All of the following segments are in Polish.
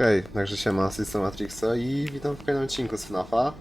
Okej, także siema, System Matrixa i witam w kolejnym odcinku z FNAFa.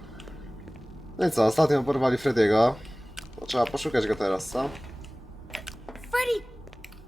No i co, ostatnio porwali Frediego. No, trzeba poszukać go teraz, co? Freddy!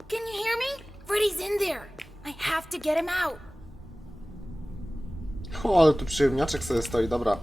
Can you hear me? Freddy's in there. I have to get him out. O, ale tu przyjemniaczek sobie stoi, dobra.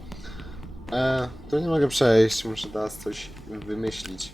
E, tu nie mogę przejść, muszę teraz coś wymyślić.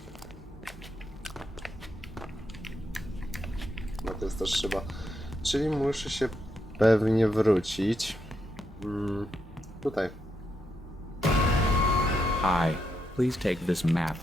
No to jest też trzeba. Czyli muszę się pewnie wrócić. Mm, tutaj. Hi, please take this map.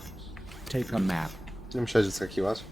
Take a map. Nie musiałeś wyskakiwać.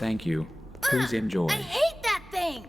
Thank you. Please enjoy. I hate that thing!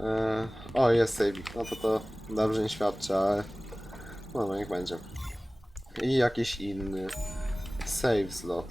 E, o, jest save. No to to dobrze nie świadczy, ale... No, no niech będzie. I jakiś inny save slot.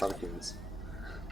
Do naładowania tarki, więc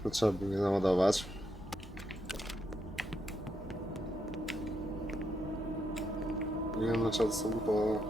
to trzeba by. Nie wiem dlaczego są po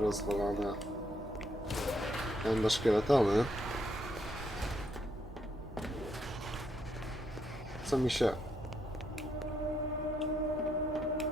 rozwalane endoszkieletony. Co mi się...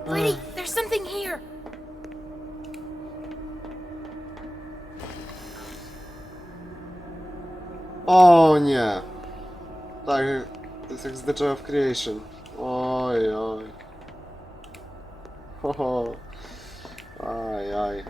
Freddy, O nie! Tak, to jest jak z The Joy of Creation. Oj, oj. Ho, ho. Aj, aj.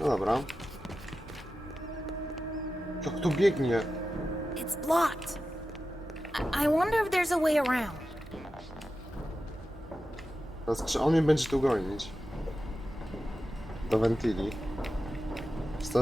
No dobra. Jak to biegnie? It's blocked. I wonder if there's a way around. Teraz, czy on mnie będzie tu gonić? Do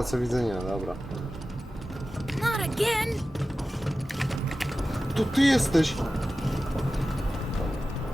co widzę, nie, dobra. Not again! To ty jesteś!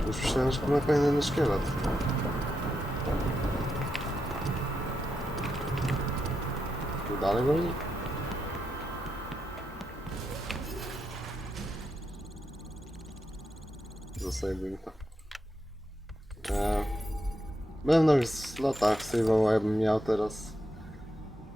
Już myślałem, że ma kolejny szkielet. Tu dalej goni? Zostaje to. Byłem na już slotach save'ował, jakbym miał teraz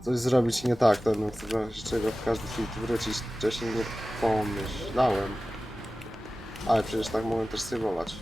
coś zrobić nie tak, to bym w razie czego w każdy film wrócić. Wcześniej nie pomyślałem. Ale przecież tak mogłem też save'ować.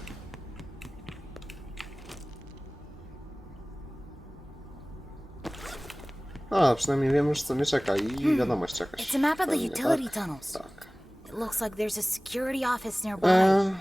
A, przynajmniej wiem już co mnie czeka i wiadomość jakaś. It's a map of the pewnie, utility tak? tunnels. Tak. It looks like there's a security office nearby. Eee,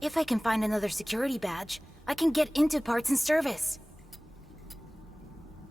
If I can find another security badge, I can get into parts and service.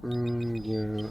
mm, nie.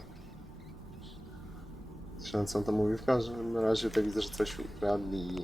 Słyszałem co on tam mówi. W każdym razie tutaj widzę, że coś ukradli i...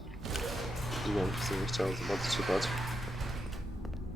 Nie wiem, w sumie chciał zobaczyć, czytać.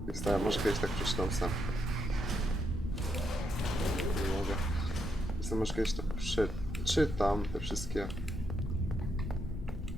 Więc to ja może kiedyś tak przeczytam sam. Nie mogę. Więc to może kiedyś to przeczytam, te wszystkie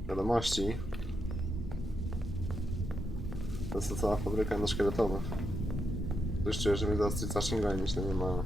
wiadomości. To jest to cała fabryka na szkieletonów. Czuję, że coś zacznie gonić, no nie ma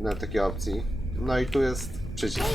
nawet takiej opcji. No i tu jest przycisk.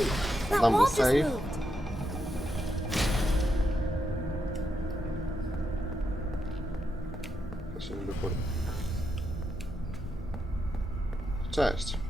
Go just save. Cześć.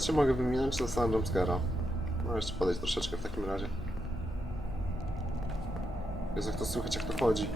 Cię mogę wyminąć, czy dostanę jumpscare'a? No jeszcze podejść troszeczkę w takim razie. Jezu, jak to słychać, jak to chodzi.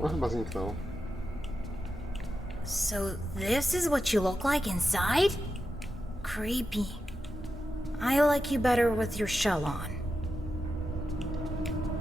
No chyba zniknął. So this is what you look like inside? Creepy. I like you better with your shell on.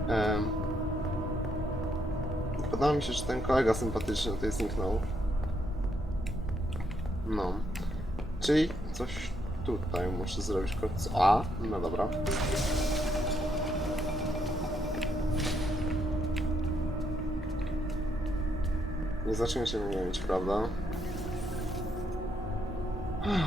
Em, Podoba mi się, że ten kolega sympatyczny tutaj zniknął. No. Czyli coś tutaj muszę zrobić. A? No dobra. Nie zacznie się mieć, prawda?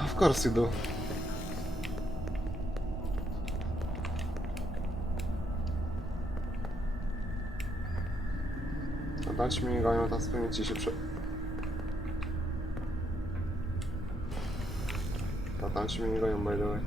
Of course you do. Dać mi gonią, teraz powinien ci się prze... A tam mnie nie gonią, by the way.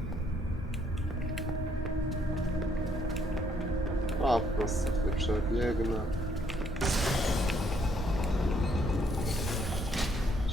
A, po prostu tutaj przebiegnę.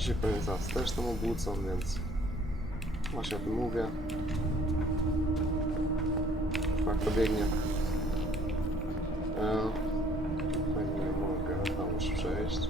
Dzisiaj pewnie zaraz też tam obłócą, więc... Właśnie o tym mówię. Jak to biegnie. E, nie mogę tam już przejść.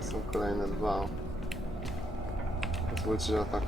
Są kolejne dwa. Że ja tak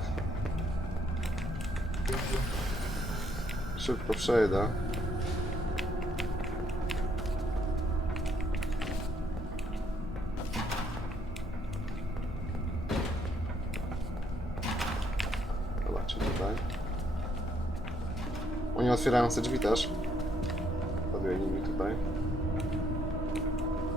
szybko przejdę. Zobaczcie tutaj. Oni otwierają te drzwi też.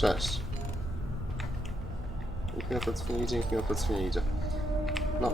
Cześć. Nikt mi na nie idzie, nikt mi na plecy nie idzie. No.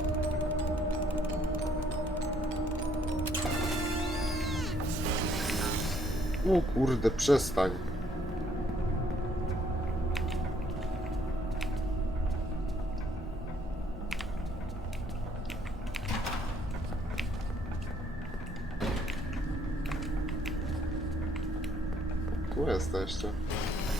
O kurde, przestań.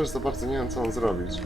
Już za bardzo nie wiem co mam zrobić.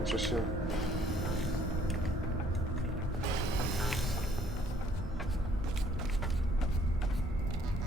Muszę się...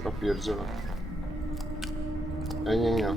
O pierdziele. Ej, nie, nie.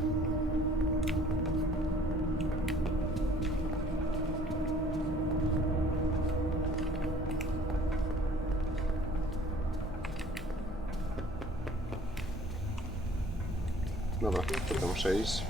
Dobra, to muszę iść.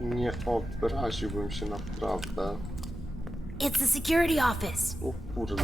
Nie obraziłbym się naprawdę. It's the security office. O kurde.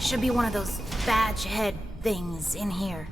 Should be one of those badge head things in here.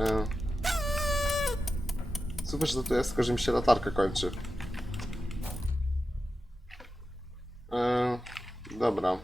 E. Super, że to jest, tylko że mi się latarka kończy. E. Dobra.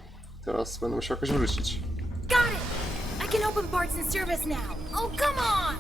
Teraz będę musiał jakoś wrócić. Got it! I can open parts and service now. Oh, come on!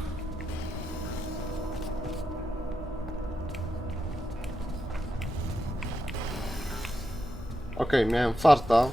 Okej, miałem farta.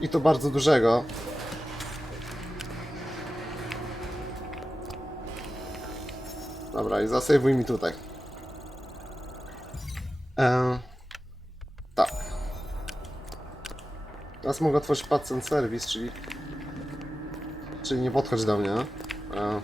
I to bardzo dużego. Dobra, i zasejwuj mi tutaj. Eee, tak. Teraz mogę otworzyć Pacent Service, czyli... Czyli nie podchodź do mnie. Eee,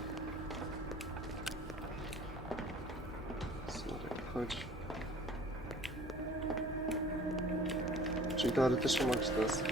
Sorry, chodź. Czyli teoretycznie mogę teraz.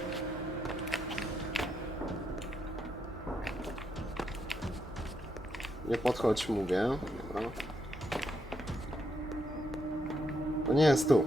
Nie podchodź, mówię. Dobra. To nie jest tu.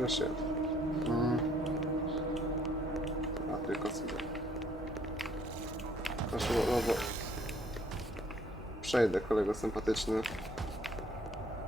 No się. Mm. A tylko sobie. Proszę, bo, bo... Przejdę, kolego sympatyczny.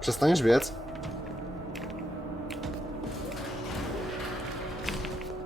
Przestaniesz biec?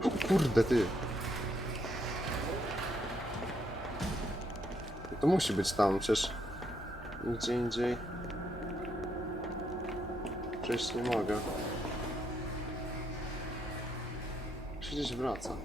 O kurde, ty. To musi być tam, przecież... Nigdzie indziej... Przejść nie mogę. Gdzieś wraca.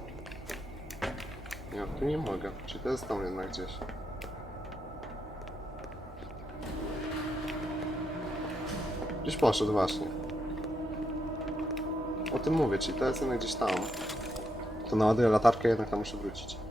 Nie, tu nie mogę. Czy to jest tam jednak gdzieś? Gdzieś poszedł właśnie. o tym mówię, czyli to jest jednak gdzieś tam. To naładuję latarkę, jednak tam muszę wrócić.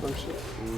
To mi się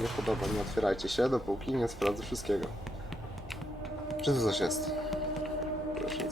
nie podoba, nie otwierajcie się, dopóki nie sprawdzę wszystkiego. Czy tu coś jest?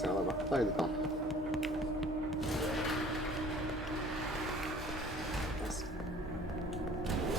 Dobra, to idę tam.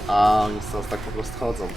A, oni teraz tak po prostu chodzą.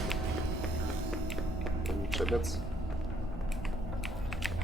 Przebiec?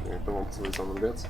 Jak to mam za mną biec?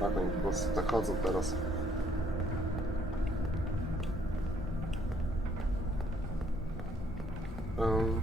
Tak, oni po prostu tak chodzą teraz. Um.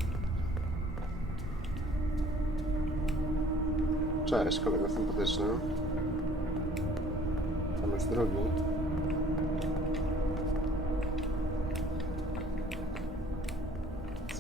Cześć, kolega sympatyczny. Tam jest drugi.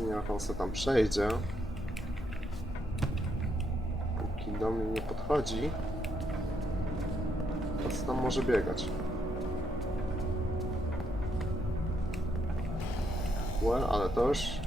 Nie jak on sobie tam przejdzie. Póki do mnie nie podchodzi. Tam może biegać? Well, ale to już...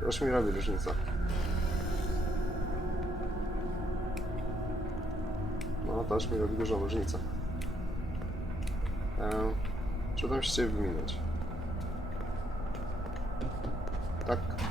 To już mi robi różnicę. No, to już mi robi dużą różnicę. Eee, czy mi się wyminąć? Tak.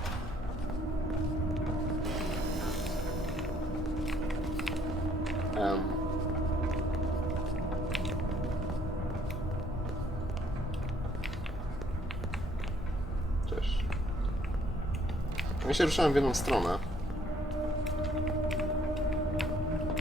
Się ruszałem w jedną stronę.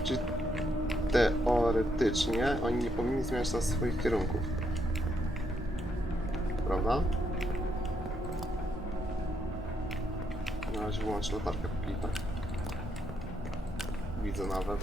Czyli teoretycznie oni nie powinni zmieniać teraz swoich kierunków. Prawda? Na razie wyłączę latarkę póki tak. Widzę nawet.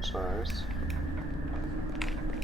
Cześć.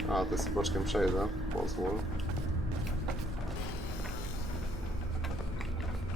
A, to jest boczkiem przejdę. Pozwól.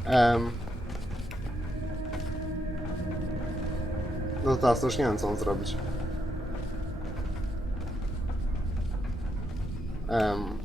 Em. No teraz już nie wiem co mam zrobić. Em.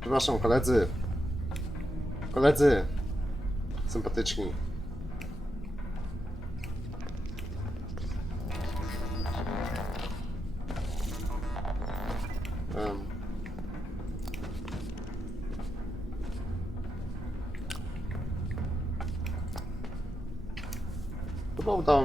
Przepraszam koledzy. Koledzy. Sympatyczni.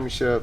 Mi się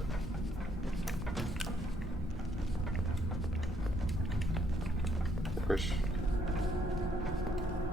jakoś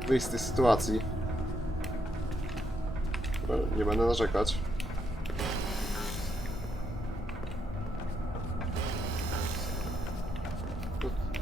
wyjść z tej sytuacji. Nie będę narzekać.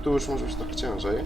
Tu już może być trochę ciężej.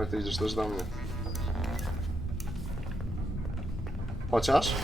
Oj, ty idziesz też do mnie. Chociaż?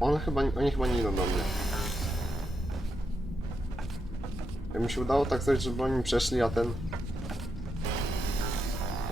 One chyba, oni chyba nie idą do mnie. Jak mi się udało tak zrobić, żeby oni przeszli, a ten...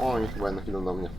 O, oni chyba jednak idą do mnie.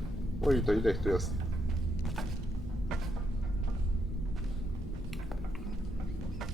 Oj, to ile ich tu jest?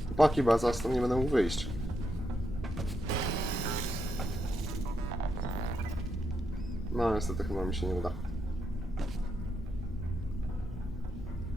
Chłopaki, bo zaraz tam nie będę mógł wyjść. No, niestety chyba mi się nie uda.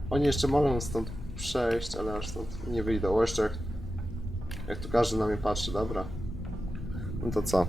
Oni jeszcze mogą stąd przejść, ale aż stąd nie wyjdą. O, jeszcze jak, jak tu każdy na mnie patrzy, dobra. No to co?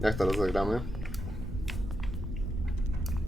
Jak teraz zagramy?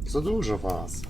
Za dużo was.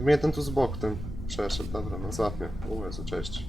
Mnie ten tu z boku, ten przeszedł, dobra, no złap mnie. O Jezu, cześć.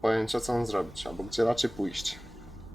Pojęcia co mam zrobić, albo gdzie raczej pójść.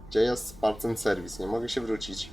Gdzie jest Spartan Service? Nie mogę się wrócić.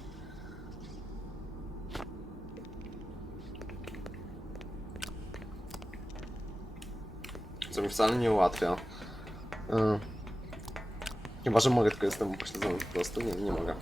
Co mi wcale nie ułatwia. Yy. Chyba, że mogę, tylko jestem upośledzony po prostu. Nie, nie mogę.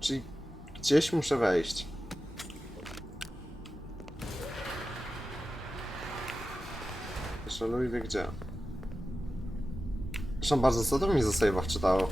Czyli gdzieś muszę wejść. Jeszcze Louis wie gdzie. Zresztą bardzo co to mi za save'a wczytało.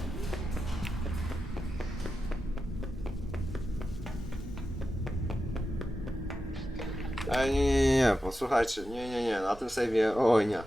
Ej, nie, nie, nie, nie, posłuchajcie, nie, nie, nie, na tym save'ie, oj nie.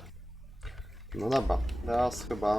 No dobra, teraz chyba...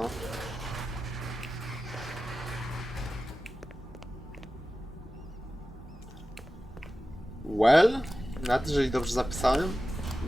Well, nawet jeżeli dobrze zapisałem,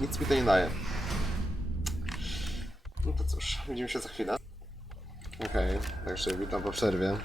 nic mi to nie daje. Widzimy się za chwilę. Okej, także witam po przerwie.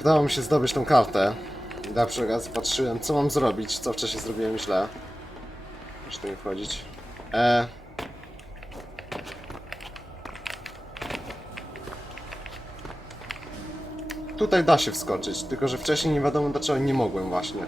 Udało mi się zdobyć tą kartę. I tak przy okazji patrzyłem, co mam zrobić, co wcześniej zrobiłem źle. Muszę tu nie wchodzić. E... Tutaj da się wskoczyć, tylko że wcześniej nie wiadomo dlaczego nie mogłem właśnie.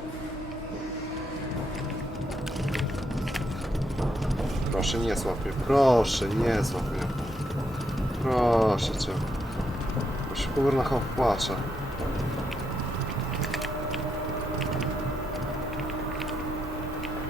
Proszę nie złap mnie, proszę nie złap mnie. Proszę cię. Bo się kurna chow płacze.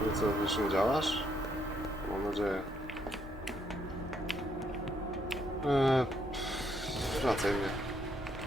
I co, już nie działasz? Mam nadzieję. Eee, wracaj mnie.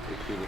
W tej chwili.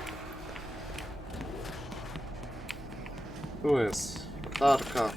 Tu jest latarka.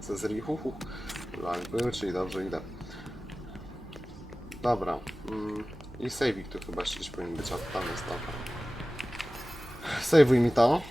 Cezri, hu, hu. Lag był, czyli dobrze idę. Dobra. Mm, I saving tu chyba gdzieś powinien być, a tam jest dobra. Sejwuj mi to.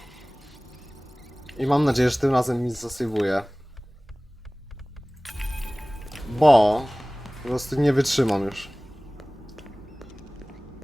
I mam nadzieję, że tym razem mi zasejwuje. Bo po prostu nie wytrzymam już.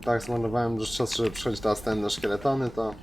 Tak, zmarnowałem już czas, żeby przychodzić teraz ten na szkieletony, to...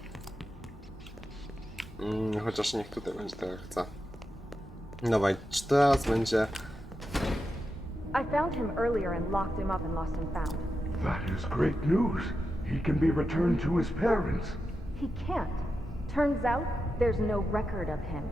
Mm, chociaż niech tutaj będzie tak jak chcę. Dawaj, teraz będzie... I found him earlier and locked him up in Lost and Found. That is great news. He can be returned to his parents. He can't. Turns out there's no record of him.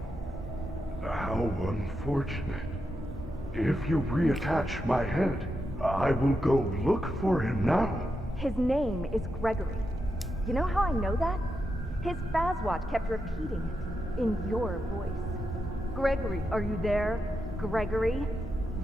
How unfortunate. If you reattach my head, I will go look for him now. His name is Gregory. You know how I know that? His Fazwatch kept repeating it in your voice. Gregory, are you there? Gregory?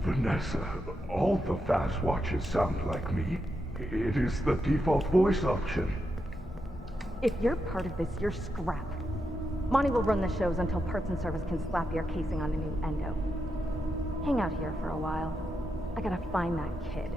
Vanessa, all the fast watches sound like me. It is the default voice option. If you're part of this, you're scrap. Monty will run the shows until Parts and Service can slap your casing on the new Endo. Hang out here for a while. I gotta find that kid.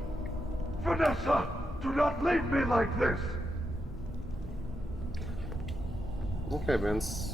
Vanessa, do not leave me like this. Okej, więc...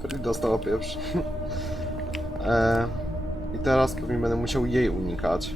Freddy dostał pierwszy. e, I teraz pewnie będę musiał jej unikać.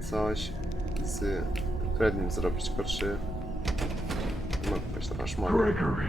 Coś z Freddym zrobić, tylko czy... No, weź teraz mogę. Gregory,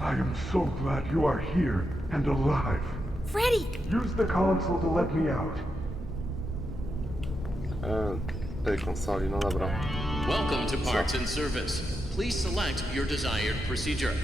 I am so glad you are here and alive. Freddy! Use the console to let me out. E, tej konsoli, no dobra. Welcome to Parts and Service. Please select your desired procedure.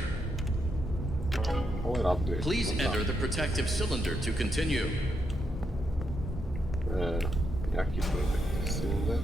O, ratuj. Please Dobra. enter the protective cylinder to continue. Jaki produkt? Cylinder?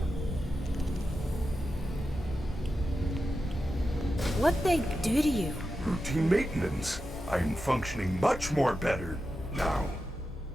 What'd they do to you? Routine maintenance. I am functioning much more better now.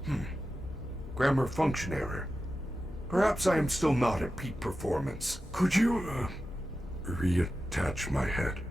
Hmm. Grammar function error. Perhaps I am still not at peak performance. Could you, uh, reattach my head?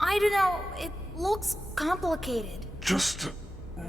I don't know. It looks complicated. Just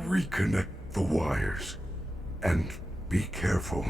reconnect the wires. And be careful.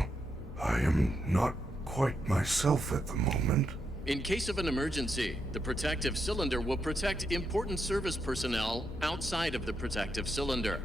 I am not quite myself at the moment. In case of an emergency, the protective cylinder will protect important service personnel outside of the protective cylinder.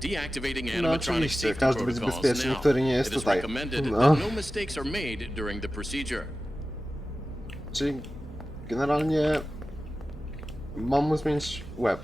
Deactivating No animatronic oczywiście, safety każdy być protocols bezpieczny, now. który nie jest It is tutaj. recommended No. that no mistakes are made during the procedure. Czyli generalnie mam mu zmienić web.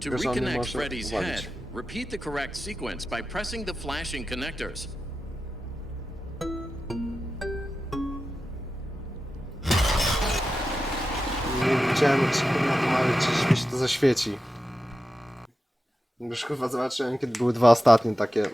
To on nie reconnect może Freddy's uwalić. head, repeat the correct sequence by pressing the flashing connectors. chciałem na to mały, czy mi się to zaświeci. Już chyba zobaczyłem, kiedy były dwa ostatnie takie.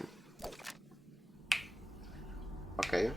Okej.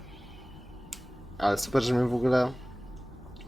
Ale super, że mnie w ogóle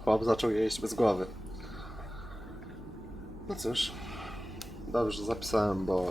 chłop zaczął jeść bez głowy. No cóż. Dobrze, że zapisałem, bo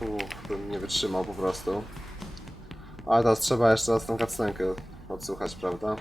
uff, bym nie wytrzymał po prostu. Ale teraz trzeba jeszcze raz tą cutscenkę odsłuchać, prawda?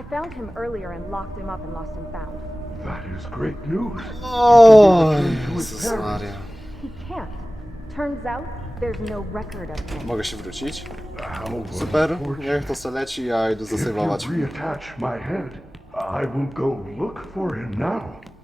I found him earlier and locked him up in Lost and Found. That is great news. O, Jezus. Maria. He can't. Turns out there's no record of him. Mogę się wrócić? Super, niech to se leci, ja idę If you zasejwować. reattach my head, I will go look for him now.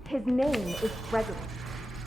His name is Gregory.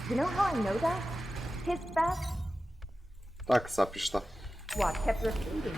You know how I know that? His fast Tak, zapisz to. watch kept repeating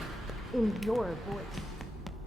in your voice.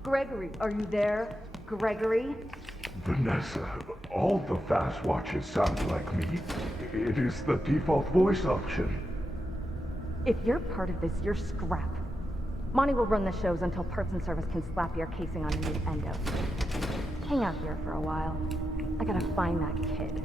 Gregory, are you there? Gregory? Vanessa, all the fast watches sound like me. It is the default voice option. If you're part of this, you're scrap. Monty will run the shows until Parts and Service can slap your casing on a new endo. Hang out here for a while. I gotta find that kid.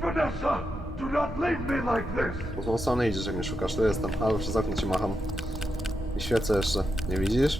Vanessa, do not leave me like this. Po tą stronę idziesz, jak mnie szukasz, to jestem. Ale przez okno ci macham. I świecę jeszcze. Nie widzisz?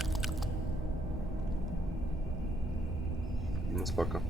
No spoko.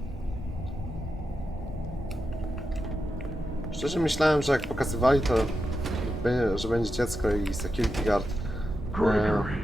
Szczerze myślałem, że jak pokazywali to, że będzie dziecko i security guard. Gregory.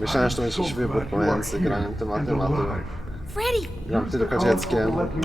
Myślałem, że to będzie jakiś wybór pomiędzy graniem tym a and tym, a tym. Alive. Freddy! Gram Use the tylko to let me.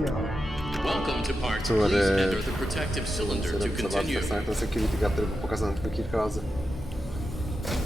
Welcome to Park. Który- Please enter the protective cylinder to continue. tak samo ten security guard, który był pokazany tylko kilka razy.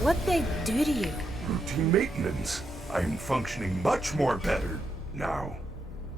What they do to you? Routine maintenance. I am functioning much more better now.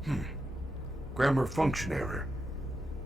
Hmm. Grammar function error.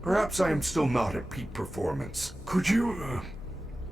Perhaps I am still not at peak performance. Could you, uh,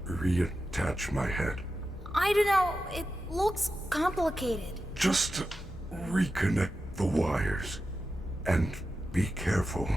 reattach my head? I don't know. It looks complicated. Just reconnect the wires. And be careful.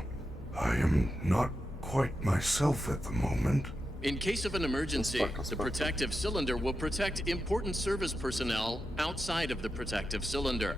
I am not quite myself at the moment. In case of an emergency, the protective cylinder will protect important service personnel outside of the protective cylinder.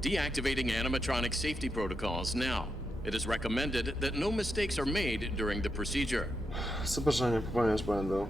Deactivating animatronic safety protocols now. It is recommended that no mistakes are made during the procedure. Super, że nie popełniasz błędu.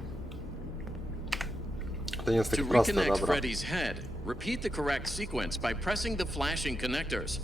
To nie jest To proste, reconnect dobra. Freddy's head, repeat the correct sequence by pressing the flashing connectors.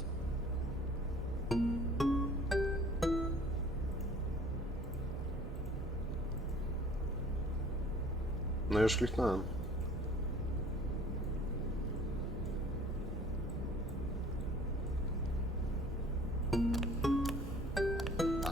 No już kliknąłem.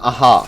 Aha!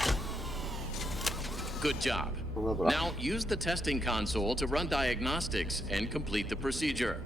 Good job. Now use the testing console to run diagnostics and complete the procedure.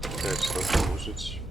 To chcę użyć?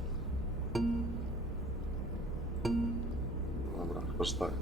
Dobra, chyba tak.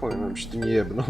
Powiem, bym się tu jebnął.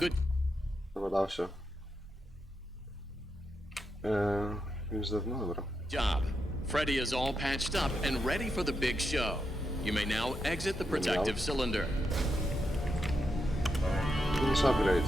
Good Dobra, się. Eee, już dawno, dobra. job. Freddy is all patched up and ready for the big show. You may now exit the protective cylinder. Finish upgrade.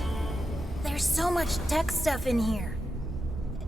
There's so much tech stuff in here.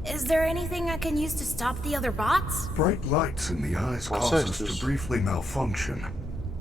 Is there anything I can use to stop the other bots? Bright lights in the eyes cause us to briefly malfunction.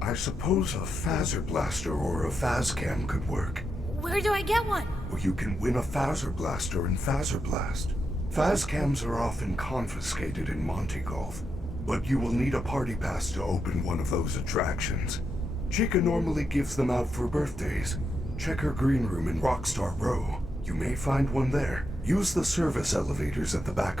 I suppose a phaser blaster or a phascam could work. Where do I get one? Well, you can win a phaser blaster in Phaser Blast. Phascams are often confiscated in Monte Golf, but you will need a party pass to open one of those attractions. Chica normally gives them out for birthdays. Check her green room in Rockstar Row. You may find one there. Use the service elevators at the back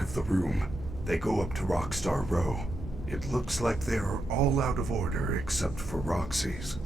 of the room. They go up to Rockstar Row. It looks like they are all out of order except for Roxy's.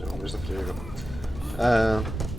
Mam być takiego? Eee.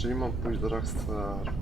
Czyli mam pójść do Rockstar.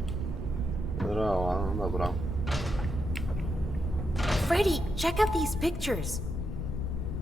Roa, no dobra. Freddy, check out these pictures.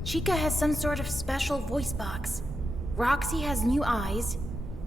Chica has some sort of special voice box. Roxy has new eyes.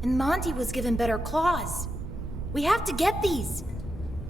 And Monty was given better claws. We have to get these.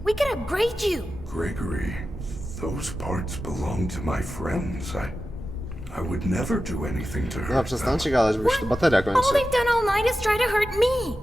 We can upgrade you. Gregory, Those parts belong to my friends. I I would never do anything to hurt No, them. przestańcie gadać, bo już tu bateria All they've done all night is try to hurt me.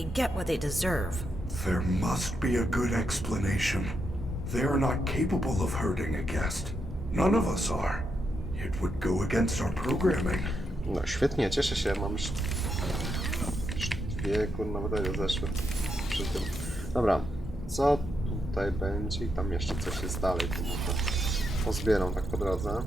They get what they deserve. There must be a good explanation. They are not capable of hurting a guest. None of us are. It would go against our programming. No świetnie, cieszę się, mam już... Dwie kurna baterie zeszły przy tym. Dobra, co tutaj będzie? I tam jeszcze coś jest dalej, to może pozbieram tak po drodze.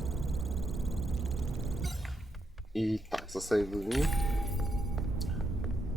I tak, zasejwuj.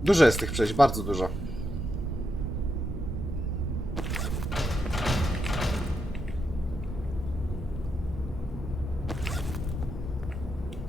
Dużo jest tych przejść, bardzo dużo.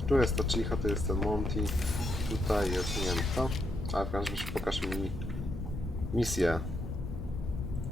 Tu jest ta Chicha, tu jest ten Monty. Tutaj jest, nie wiem kto. A w każdym razie pokaż mi misję.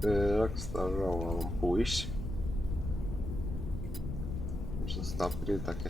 Yy, Rockstar Row mam pójść. Gry takie.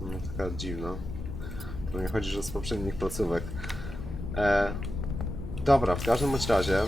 No, taka dziwna. To nie chodzi, że z poprzednich placówek. E, dobra, w każdym bądź razie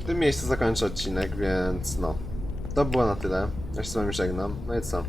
w tym miejscu zakończę odcinek, więc no. To było na tyle. Ja się z wami żegnam. No i co?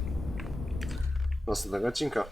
Do następnego odcinka.